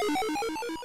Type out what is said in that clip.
you